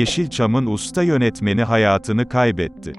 Yeşilçam'ın usta yönetmeni hayatını kaybetti.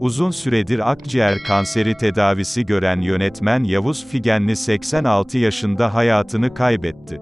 Uzun süredir akciğer kanseri tedavisi gören yönetmen Yavuz Figenli 86 yaşında hayatını kaybetti.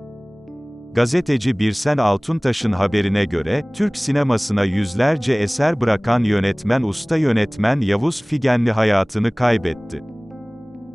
Gazeteci Birsen Altuntaş'ın haberine göre, Türk sinemasına yüzlerce eser bırakan yönetmen usta yönetmen Yavuz Figenli hayatını kaybetti.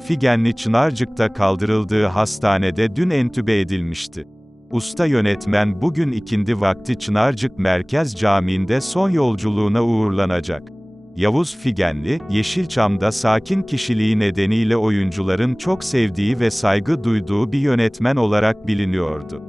Figenli Çınarcık'ta kaldırıldığı hastanede dün entübe edilmişti. Usta yönetmen bugün ikindi vakti Çınarcık Merkez Camii'nde son yolculuğuna uğurlanacak. Yavuz Figenli, Yeşilçam'da sakin kişiliği nedeniyle oyuncuların çok sevdiği ve saygı duyduğu bir yönetmen olarak biliniyordu.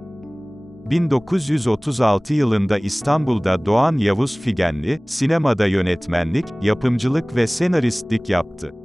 1936 yılında İstanbul'da doğan Yavuz Figenli, sinemada yönetmenlik, yapımcılık ve senaristlik yaptı.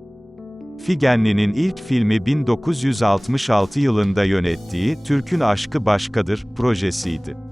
Figenli'nin ilk filmi 1966 yılında yönettiği Türk'ün Aşkı Başkadır projesiydi.